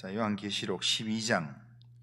자, 요한계시록 12장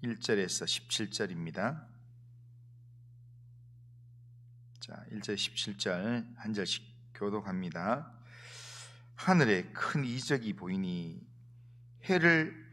1절에서 17절입니다. 자, 1절 17절 한 절씩 교독합니다. 하늘에 큰 이적이 보이니 해를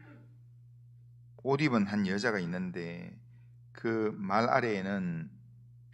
옷 입은 한 여자가 있는데 그 말 아래에는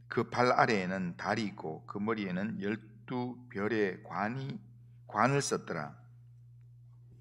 그 발 아래에는 달이 있고 그 머리에는 열두 별의 관이 관을 썼더라.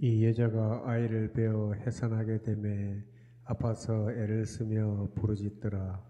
이 여자가 아이를 베어 해산하게 되매 아파서 애를 쓰며 부르짖더라.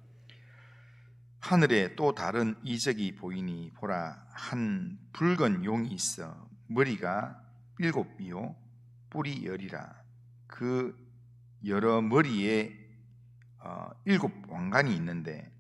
하늘에 또 다른 이적이 보이니 보라 한 붉은 용이 있어 머리가 일곱이요 뿔이 열이라 그 여러 머리에 어, 일곱 왕관이 있는데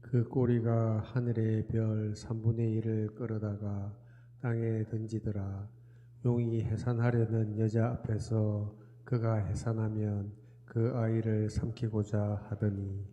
그 꼬리가 하늘의 별 3분의 1을 끌어다가 땅에 던지더라. 용이 해산하려는 여자 앞에서 그가 해산하면 그 아이를 삼키고자 하더니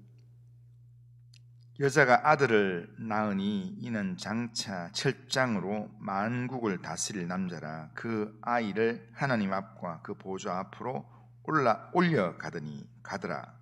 여자가 아들을 낳으니 이는 장차 철장으로 만국을 다스릴 남자라 그 아이를 하나님 앞과 그 보좌 앞으로 올라 올려 가더니 가더라.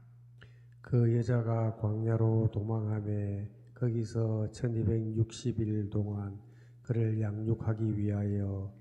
그 여자가 광야로 도망하며 거기서 1260일 동안 그를 양육하기 위하여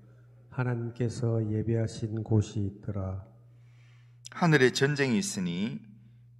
하나님께서 예비하신 곳이 있더라. 하늘에 전쟁이 있으니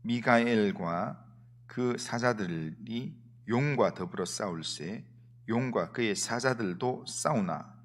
미가엘과 그 사자들이 용과 더불어 싸울세 용과 그의 사자들도 싸우나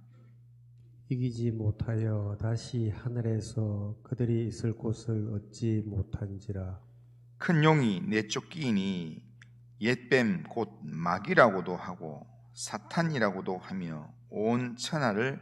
이기지 못하여 다시 하늘에서 그들이 있을 곳을 얻지 못한지라. 큰 용이 내쫓기니 옛뱀 곧 마귀라고도 하고 사탄이라고도 하며 온 천하를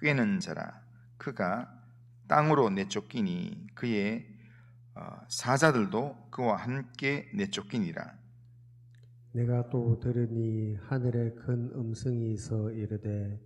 꿰는 자라. 그가 땅으로 내쫓기니 그의 어, 사자들도 그와 함께 내쫓기니라. 내가 또 들으니 하늘에 큰 음성이 있어 이르되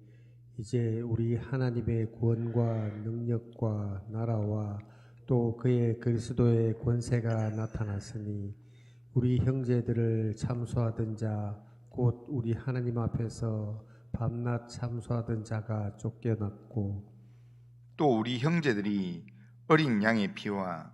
이제 우리 하나님의 구원과 능력과 나라와 또 그의 그리스도의 권세가 나타났으니 우리 형제들을 참소하던 자 곧 우리 하나님 앞에서 밤낮 참소하던 자가 쫓겨났고 또 우리 형제들이 어린 양의 피와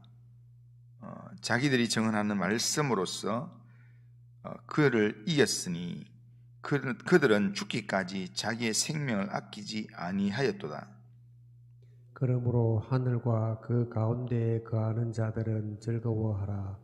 어, 자기들이 정언하는 말씀으로써 어, 그를 이겼으니 그, 그들은 죽기까지 자기의 생명을 아끼지 아니하였도다. 그러므로 하늘과 그 가운데에 거하는 자들은 즐거워하라.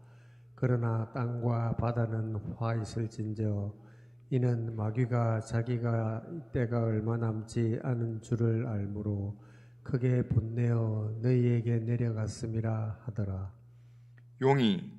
그러나 땅과 바다는 화 있을진저 이는 마귀가 자기가 때가 얼마 남지 않은 줄을 알므로 크게 분내어 너희에게 내려갔음이라 하더라. 용이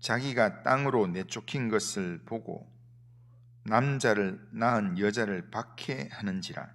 자기가 땅으로 내쫓긴 것을 보고 남자를 낳은 여자를 박해하는지라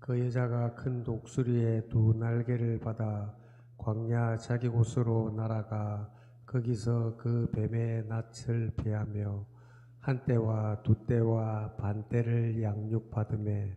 그 여자가 큰 독수리의 두 날개를 받아 광야 자기 곳으로 날아가 거기서 그 뱀의 낯을 피하며 한 때와 두 때와 반 때를 양육받음에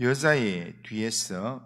여자의 뒤에서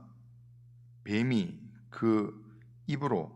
뱀이 그 입으로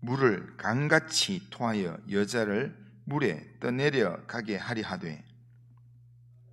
물을 강같이 토하여 여자를 물에 떠내려 가게 하리 하되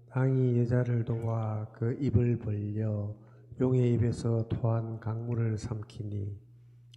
땅이 여자를 도와 그 입을 벌려 용의 입에서 토한 강물을 삼키니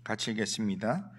같이 읽겠습니다.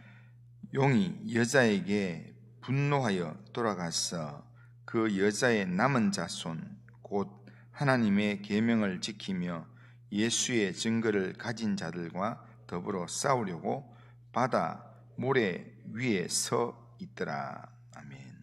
용이 여자에게 분노하여 돌아가서 그 여자의 남은 자손 곧 하나님의 계명을 지키며 예수의 증거를 가진 자들과 더불어 싸우려고 바다 모래 위에 서 있더라. 아멘.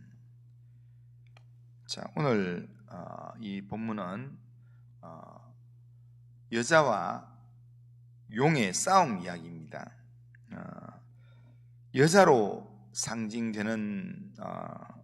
자, 오늘 어, 이 본문은 어, 여자와 용의 싸움 이야기입니다. 어, 여자로 상징되는 어,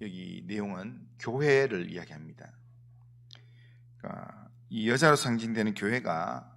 여기 내용은 교회를 이야기합니다. 그러니까 이 여자로 상징되는 교회가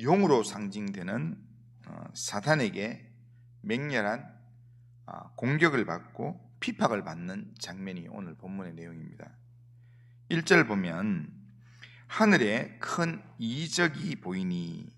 용으로 상징되는 어, 사탄에게 맹렬한 아, 공격을 받고 피박을 받는 장면이 오늘 본문의 내용입니다. 1절 보면 하늘에 큰 이적이 보이니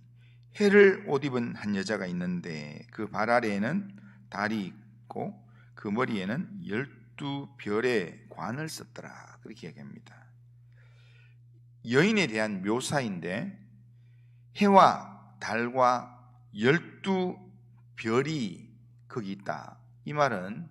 해를 옷 입은 한 여자가 있는데 그 발 아래에는 달이 있고 그 머리에는 열두 별의 관을 썼더라 그렇게 얘기합니다. 여인에 대한 묘사인데 해와 달과 열두 별이 거기 있다. 이 말은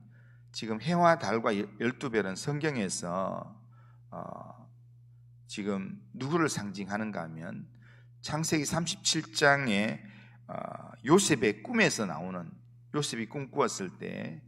지금 해와 달과 열두 별은 성경에서 어, 지금 누구를 상징하는가 하면 창세기 37장에 어, 요셉의 꿈에서 나오는 요셉이 꿈꾸었을 때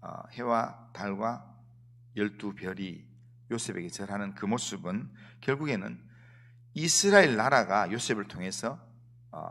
어, 해와 달과 열두 별이 요셉에게 절하는 그 모습은 결국에는 이스라엘 나라가 요셉을 통해서 어,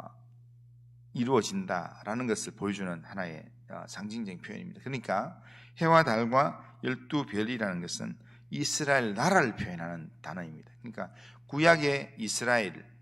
이루어진다라는 것을 보여주는 하나의 어, 상징적인 표현입니다. 그러니까 해와 달과 열두 별이라는 것은 이스라엘 나라를 표현하는 단어입니다. 그러니까 구약의 이스라엘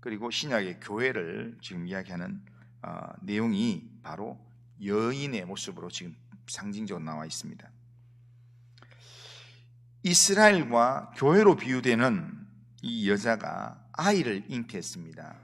그리고 신약의 교회를 지금 이야기하는 어, 내용이 바로 여인의 모습으로 지금 상징적으로 나와 있습니다. 이스라엘과 교회로 비유되는 이 여자가 아이를 잉태했습니다.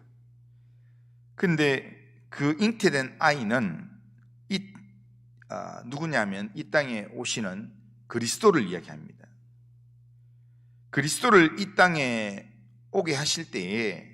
근데 그 잉태된 아이는 이 아, 누구냐면 이 땅에 오시는 그리스도를 이야기합니다. 그리스도를 이 땅에 오게 하실 때에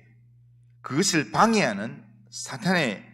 그것을 방해하는 사탄의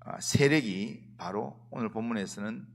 아, 세력이 바로 오늘 본문에서는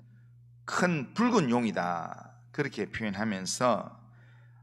큰 붉은 용이다 그렇게 표현하면서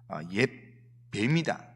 아, 옛 뱀이다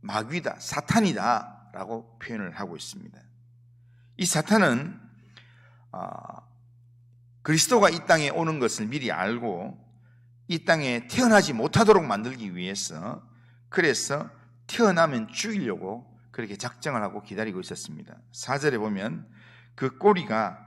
마귀다 사탄이다 라고 표현을 하고 있습니다. 이 사탄은 아, 그리스도가 이 땅에 오는 것을 미리 알고 이 땅에 태어나지 못하도록 만들기 위해서 그래서 태어나면 죽이려고 그렇게 작정을 하고 기다리고 있었습니다. 4절에 보면 그 꼬리가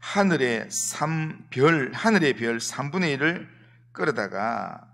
하늘의 3별 하늘의 별 3분의 1을 끌어다가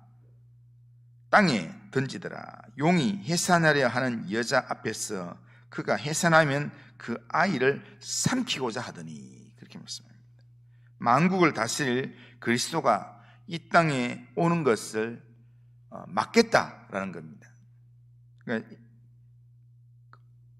땅에 던지더라. 용이 해산하려 하는 여자 앞에서 그가 해산하면 그 아이를 삼키고자 하더니 그렇게 말씀합니다. 만국을 다스릴 그리스도가 이 땅에 오는 것을 어, 막겠다라는 겁니다. 그러니까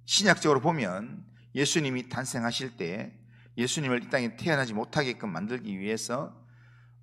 신약적으로 보면 예수님이 탄생하실 때 예수님을 이 땅에 태어나지 못하게끔 만들기 위해서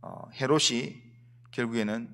어, 헤롯이 결국에는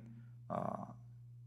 어,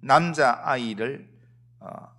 남자 아이를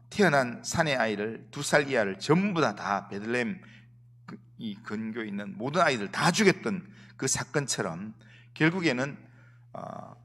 태어난 사내 아이를 두 살 이하를 전부 다 다 베들렘 그, 이 근교에 있는 모든 아이들 다 죽였던 그 사건처럼 결국에는 어,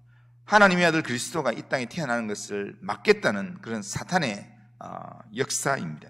하나님의 아들 그리스도가 이 땅에 태어나는 것을 막겠다는 그런 사탄의 어, 역사입니다.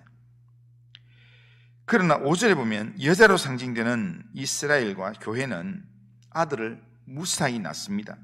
그러나 5절에 보면 여자로 상징되는 이스라엘과 교회는 아들을 무사히 낳습니다.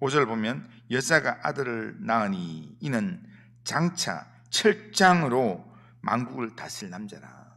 5절 보면 여자가 아들을 낳으니 이는 장차 철장으로 만국을 다스릴 남자라.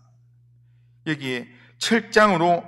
여기에 철장으로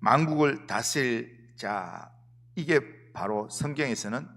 만국을 다스릴 자 이게 바로 성경에서는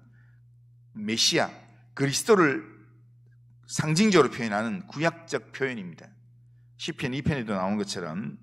메시아 그리스도를 상징적으로 표현하는 구약적 표현입니다. 시편 2편에도 나온 것처럼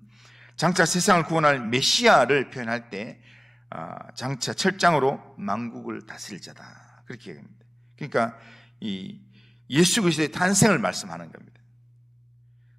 장차 세상을 구원할 메시아를 표현할 때 아, 장차 철장으로 만국을 다스릴 자다 그렇게 얘기합니다. 그러니까 이 예수 그리스도의 탄생을 말씀하는 겁니다.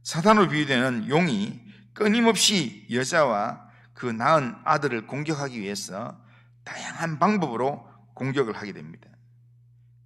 사단으로 비유되는 용이 끊임없이 여자와 그 낳은 아들을 공격하기 위해서 다양한 방법으로 공격을 하게 됩니다.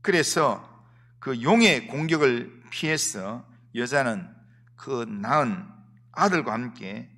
그래서 그 용의 공격을 피해서 여자는 그 낳은 아들과 함께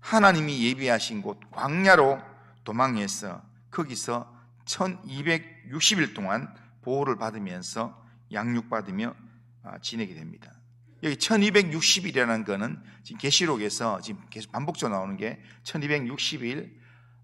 하나님이 예비하신 곳 광야로 도망해서 거기서 1260일 동안 보호를 받으면서 양육받으며 아, 지내게 됩니다. 여기 1260일이라는 거는 지금 계시록에서 지금 계속 반복적으로 나오는 게 1260일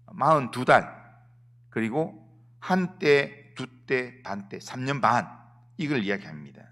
42달 그리고 한 때, 두 때, 반 때, 3년 반 이걸 이야기합니다.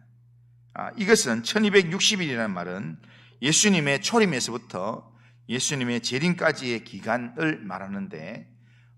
아, 이것은 1260일이라는 말은 예수님의 초림에서부터 예수님의 재림까지의 기간을 말하는데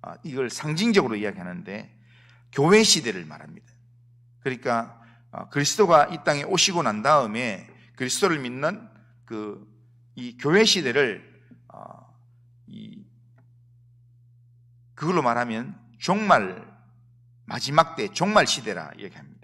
아, 이걸 상징적으로 이야기하는데 교회 시대를 말합니다. 그러니까 어, 그리스도가 이 땅에 오시고 난 다음에 그리스도를 믿는 그 이 교회 시대를 어, 이 그걸로 말하면 종말 마지막 때 종말 시대라 얘기합니다.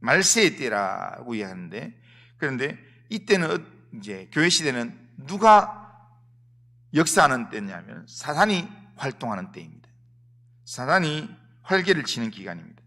말세의 때라고 이야기하는데 그런데 이때는 이제 교회 시대는 누가 역사하는 때냐면 사단이 활동하는 때입니다. 사단이 활개를 치는 기간입니다.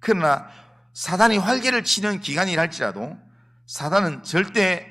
그러나 사단이 활개를 치는 기간이라 할지라도 사단은 절대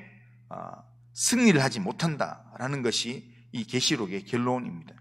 어, 승리를 하지 못한다라는 것이 이 계시록의 결론입니다.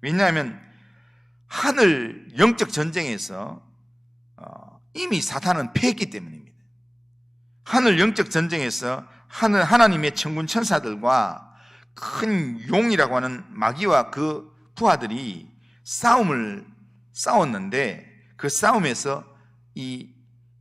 왜냐하면 하늘 영적 전쟁에서 어, 이미 사탄은 패했기 때문입니다. 하늘 영적 전쟁에서 하늘 하나님의 천군 천사들과 큰 용이라고 하는 마귀와 그 부하들이 싸움을 싸웠는데 그 싸움에서 이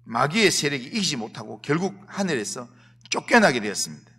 마귀의 세력이 이기지 못하고 결국 하늘에서 쫓겨나게 되었습니다.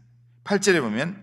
8절에 보면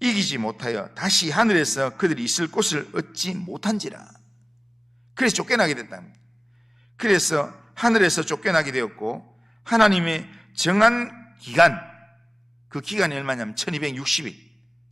이기지 못하여 다시 하늘에서 그들이 있을 곳을 얻지 못한지라. 그래서 쫓겨나게 됐답니다. 그래서 하늘에서 쫓겨나게 되었고 하나님의 정한 기간 그 기간이 얼마냐면 1260일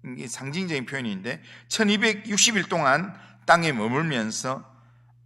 이게 상징적인 표현인데 1260일 동안 땅에 머물면서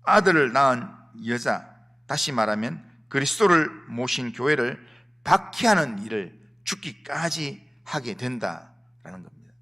아들을 낳은 여자 다시 말하면 그리스도를 모신 교회를 박해하는 일을 죽기까지 하게 된다라는 겁니다.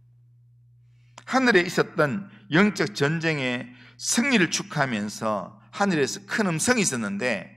하늘에 있었던 영적 전쟁의 승리를 축하하면서 하늘에서 큰 음성이 있었는데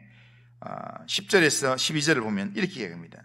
10절에서 12절을 보면 이렇게 얘기합니다.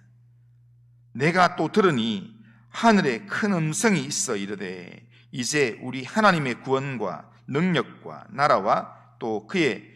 내가 또 들으니 하늘에 큰 음성이 있어 이르되 이제 우리 하나님의 구원과 능력과 나라와 또 그의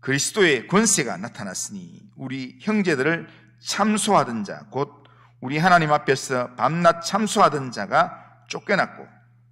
그리스도의 권세가 나타났으니 우리 형제들을 참소하던 자 곧 우리 하나님 앞에서 밤낮 참소하던 자가 쫓겨났고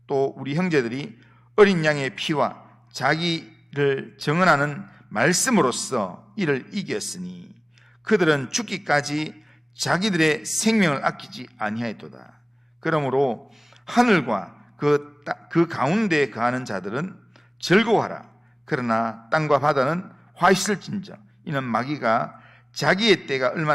또 우리 형제들이 어린 양의 피와 자기를 정언하는 말씀으로써 이를 이겼으니 그들은 죽기까지 자기들의 생명을 아끼지 아니하였도다. 그러므로 하늘과 그, 그 가운데 거하는 자들은 즐거워하라. 그러나 땅과 바다는 화 있을진저 이는 마귀가 자기의 때가 얼마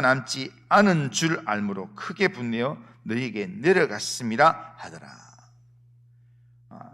남지 않은 줄 알므로 크게 분내어 너희에게 내려갔습니다 하더라. 아,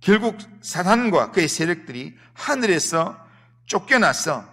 결국 사단과 그의 세력들이 하늘에서 쫓겨나서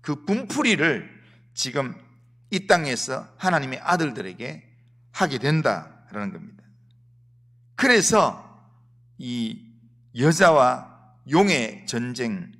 그 분풀이를 지금 이 땅에서 하나님의 아들들에게 하게 된다라는 겁니다. 그래서 이 여자와 용의 전쟁이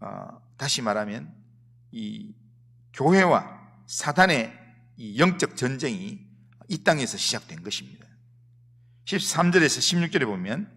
어, 다시 말하면 이 교회와 사단의 이 영적 전쟁이 이 땅에서 시작된 것입니다. 13절에서 16절에 보면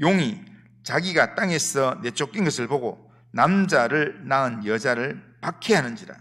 용이 자기가 땅에서 내쫓긴 것을 보고 남자를 낳은 여자를 박해하는지라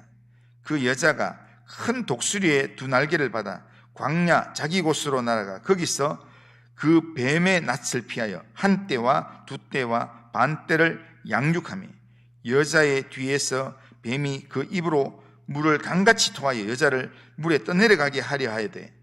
그 여자가 큰 독수리의 두 날개를 받아 광야 자기 곳으로 날아가 거기서 그 뱀의 낯을 피하여 한 때와 두 때와 반 때를 양육하며 여자의 뒤에서 뱀이 그 입으로 물을 강같이 토하여 여자를 물에 떠내려가게 하려 하여되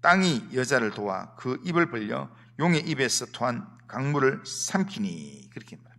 땅이 여자를 도와 그 입을 벌려 용의 입에서 토한 강물을 삼키니 그렇게 말합니다.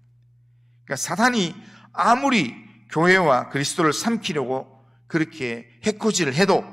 그러니까 사탄이 아무리 교회와 그리스도를 삼키려고 그렇게 해코지를 해도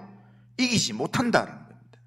이기지 못한다는 겁니다.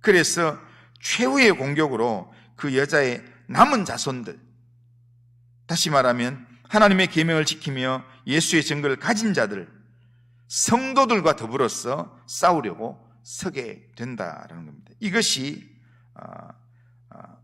그래서 최후의 공격으로 그 여자의 남은 자손들 다시 말하면 하나님의 계명을 지키며 예수의 증거를 가진 자들 성도들과 더불어서 싸우려고 서게 된다라는 겁니다. 이것이 아, 아,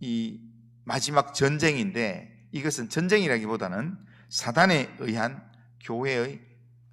이 마지막 전쟁인데 이것은 전쟁이라기보다는 사단에 의한 교회의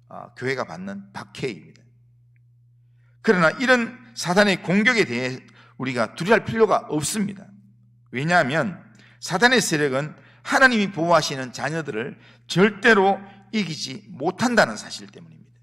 어, 교회가 받는 박해입니다. 그러나 이런 사단의 공격에 대해 우리가 두려할 필요가 없습니다. 왜냐하면 사단의 세력은 하나님이 보호하시는 자녀들을 절대로 이기지 못한다는 사실 때문입니다.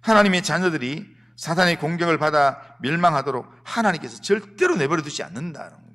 하나님의 자녀들이 사단의 공격을 받아 멸망하도록 하나님께서 절대로 내버려 두지 않는다는.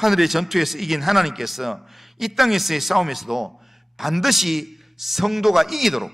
하늘의 전투에서 이긴 하나님께서 이 땅에서의 싸움에서도 반드시 성도가 이기도록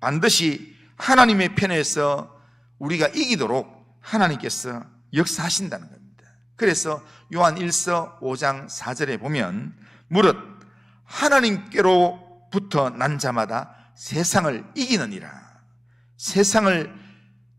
반드시 하나님의 편에서 우리가 이기도록 하나님께서 역사하신다는 겁니다. 그래서 요한 1서 5장 4절에 보면 무릇 하나님께로부터 난 자마다 세상을 이기느니라. 세상을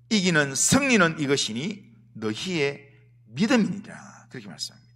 이기는 승리는 이것이니 너희의 믿음이니라. 그렇게 말씀합니다.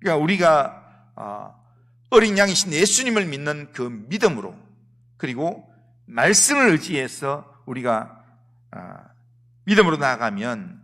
그러니까 우리가 어, 어린 양이신 예수님을 믿는 그 믿음으로 그리고 말씀을 의지해서 우리가 아, 믿음으로 나아가면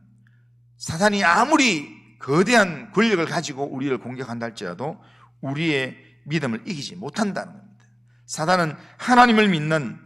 사단이 아무리 거대한 권력을 가지고 우리를 공격한다 할지라도 우리의 믿음을 이기지 못한다는 겁니다. 사단은 하나님을 믿는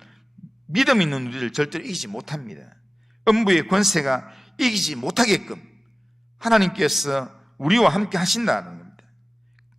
믿음 있는 우리를 절대로 이기지 못합니다. 음부의 권세가 이기지 못하게끔 하나님께서 우리와 함께 하신다는.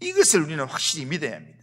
이것을 우리는 확실히 믿어야 합니다.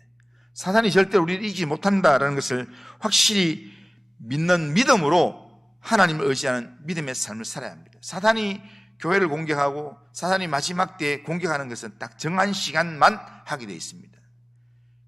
사단이 절대로 우리를 이기지 못한다라는 것을 확실히 믿는 믿음으로 하나님을 의지하는 믿음의 삶을 살아야 합니다. 사단이 교회를 공격하고 사단이 마지막 때에 공격하는 것은 딱 정한 시간만 하게 되어 있습니다.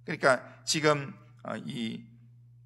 그러니까 지금 어, 이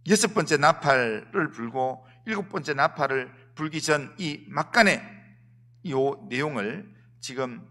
여섯 번째 나팔을 불고 일곱 번째 나팔을 불기 전 이 막간의 이 내용을 지금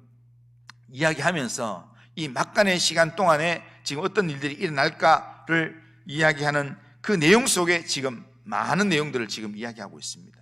이야기하면서 이 막간의 시간 동안에 지금 어떤 일들이 일어날까를 이야기하는 그 내용 속에 지금 많은 내용들을 지금 이야기하고 있습니다.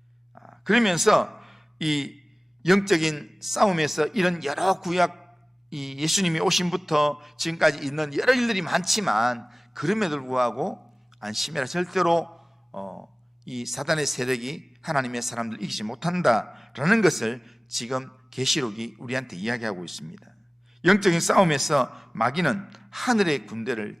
아, 그러면서 이 영적인 싸움에서 이런 여러 구약 이 예수님이 오신부터 지금까지 있는 여러 일들이 많지만 그럼에도 불구하고 안심해라 절대로 어, 이 사단의 세력이 하나님의 사람들 이기지 못한다라는 것을 지금 계시록이 우리한테 이야기하고 있습니다. 영적인 싸움에서 마귀는 하늘의 군대를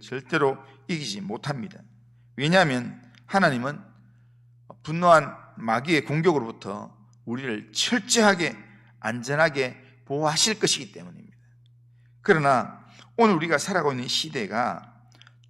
절대로 이기지 못합니다. 왜냐하면 하나님은 분노한 마귀의 공격으로부터 우리를 철저하게 안전하게 보호하실 것이기 때문입니다. 그러나 오늘 우리가 살아가고 있는 시대가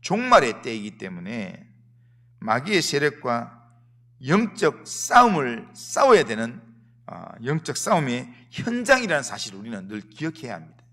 종말의 때이기 때문에 마귀의 세력과 영적 싸움을 싸워야 되는 어, 영적 싸움의 현장이라는 사실을 우리는 늘 기억해야 합니다.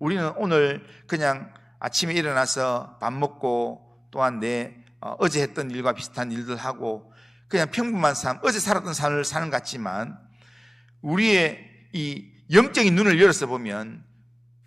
우리는 오늘 그냥 아침에 일어나서 밥 먹고 또한 내 어, 어제 했던 일과 비슷한 일들 하고 그냥 평범한 삶, 어제 살았던 삶을 사는 것 같지만 우리의 이 영적인 눈을 열어서 보면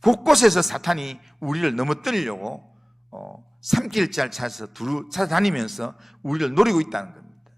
곳곳에서 사탄이 우리를 넘어뜨리려고 어, 삼킬잘 찾아서 두루 찾아다니면서 우리를 노리고 있다는 겁니다.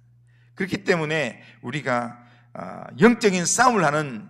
그렇기 때문에 우리가 어, 영적인 싸움을 하는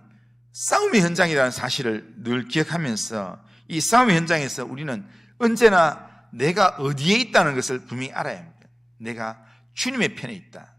싸움의 현장이라는 사실을 늘 기억하면서 이 싸움의 현장에서 우리는 언제나 내가 어디에 있다는 것을 분명히 알아야 합니다. 내가 주님의 편에 있다.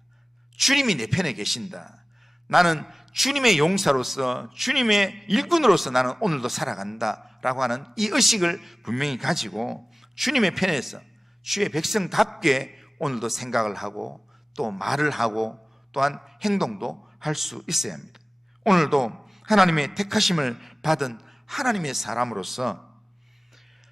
주님이 내 편에 계신다. 나는 주님의 용사로서 주님의 일꾼으로서 나는 오늘도 살아간다. 라고 하는 이 의식을 분명히 가지고 주님의 편에서 주의 백성답게 오늘도 생각을 하고 또 말을 하고 또한 행동도 할 수 있어야 합니다. 오늘도 하나님의 택하심을 받은 하나님의 사람으로서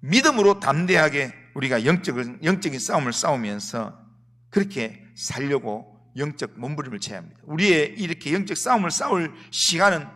믿음으로 담대하게 우리가 영적인, 영적인 싸움을 싸우면서 그렇게 살려고 영적 몸부림을 쳐야 합니다. 우리의 이렇게 영적 싸움을 싸울 시간은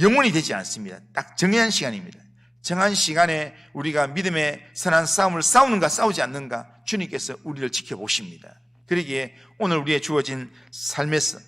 영원히 되지 않습니다. 딱 정해한 시간입니다. 정한 시간에 우리가 믿음의 선한 싸움을 싸우는가 싸우지 않는가 주님께서 우리를 지켜보십니다. 그러기에 오늘 우리의 주어진 삶에서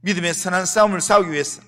믿음의 선한 싸움을 싸우기 위해서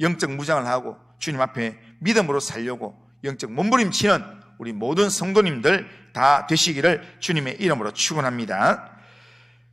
영적 무장을 하고 주님 앞에 믿음으로 살려고 영적 몸부림치는 우리 모든 성도님들 다 되시기를 주님의 이름으로 축원합니다.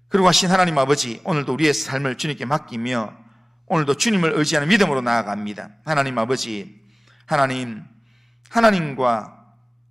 그리고 하신 하나님 아버지 오늘도 우리의 삶을 주님께 맡기며 오늘도 주님을 의지하는 믿음으로 나아갑니다. 하나님 아버지 하나님 하나님과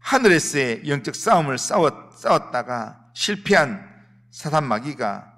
하늘에서의 영적 싸움을 싸웠, 싸웠다가 실패한 사단 마귀가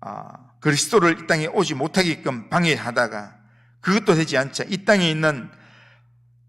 아, 그리스도를 이 땅에 오지 못하게끔 방해하다가 그것도 되지 않자 이 땅에 있는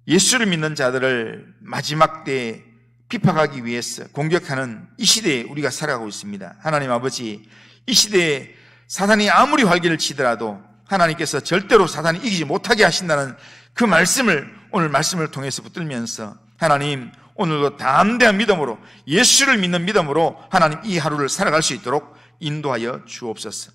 예수를 믿는 자들을 마지막 때에 비판하기 위해서 공격하는 이 시대에 우리가 살아가고 있습니다. 하나님 아버지, 이 시대에 사단이 아무리 활기를 치더라도 하나님께서 절대로 사단이 이기지 못하게 하신다는 그 말씀을 오늘 말씀을 통해서 붙들면서 하나님 오늘도 담대한 믿음으로 예수를 믿는 믿음으로 하나님 이 하루를 살아갈 수 있도록 인도하여 주옵소서.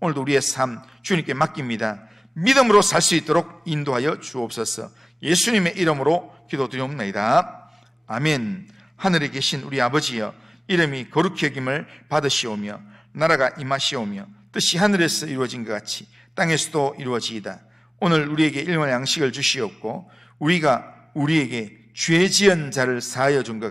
오늘도 우리의 삶 주님께 맡깁니다. 믿음으로 살 수 있도록 인도하여 주옵소서. 예수님의 이름으로 기도드리옵나이다. 아멘. 하늘에 계신 우리 아버지여 이름이 거룩히 여김을 받으시오며 나라가 임하시오며 뜻이 하늘에서 이루어진 것 같이 땅에서도 이루어지이다. 오늘 우리에게 일만 양식을 주시옵고 우리가 우리에게 죄 지은 자를 사하여 준 것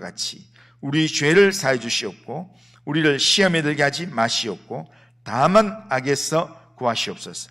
같이 우리 죄를 사해 주시옵고 우리를 시험에 들게 하지 마시옵고 다만 악에서 구하시옵소서.